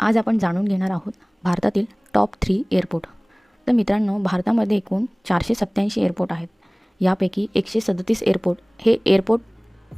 आज आपण जाणून घेणार आहोत भारतातील टॉप थ्री एअरपोर्ट तर मित्रांनो भारतामध्ये एकूण चारशे सत्त्याऐंशी एअरपोर्ट आहेत. यापैकी एकशे सदतीस एअरपोर्ट हे airport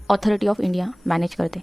authority of India manage करते.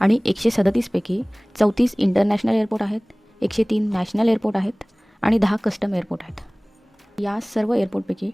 आणि एकशे सदतीसपैकी चौतीस इंटरनॅशनल एअरपोर्ट आहेत एकशे तीन नॅशनल एअरपोर्ट आहेत आणि दहा कस्टम एअरपोर्ट आहेत. या सर्व एअरपोर्टपैकी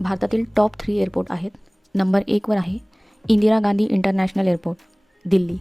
भारतातील टॉप थ्री एअरपोर्ट आहेत. नंबर एकवर आहे इंदिरा गांधी इंटरनॅशनल एअरपोर्ट दिल्ली.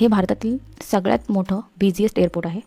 हे भारतातील सगळ्यात मोठं बिझिएस्ट एअरपोर्ट आहे.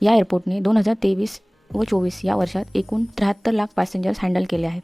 या एअरपोर्टने दोन हजार तेवीस व चोवीस या वर्षात एकूण त्र्याहत्तर लाख पॅसेंजर्स हँडल केले आहेत.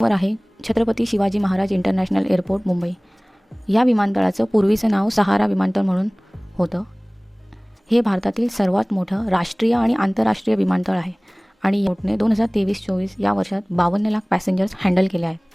वर आहे छत्रपती शिवाजी महाराज इंटरनॅशनल एअरपोर्ट मुंबई. या विमानतळाचं पूर्वीचं नाव सहारा विमानतळ म्हणून होतं. हे भारतातील सर्वात मोठं राष्ट्रीय आणि आंतरराष्ट्रीय विमानतळ आहे. आणि योटने दोन हजार तेवीस चोवीस या वर्षात बावन्न लाख पॅसेंजर्स हँडल केले आहेत.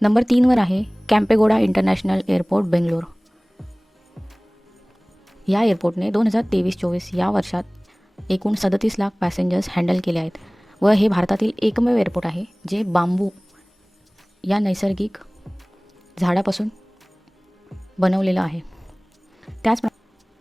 नंबर तीनवर आहे कॅम्पेगोडा इंटरनॅशनल एअरपोर्ट बेंगलोर. या एअरपोर्टने दोन हजार तेवीस चोवीस या वर्षात एकूण सदतीस लाख पॅसेंजर्स हँडल केले आहेत व हे भारतातील एकमेव एअरपोर्ट आहे जे बांबू या नैसर्गिक झाडापासून बनवलेलं आहे. त्याच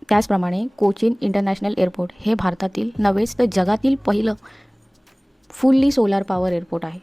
त्याचप्रमाणे कोचीन इंटरनॅशनल एअरपोर्ट हे भारतातील नव्हेच तर जगातील पहिलं फुल्ली सोलार पॉवर एअरपोर्ट आहे.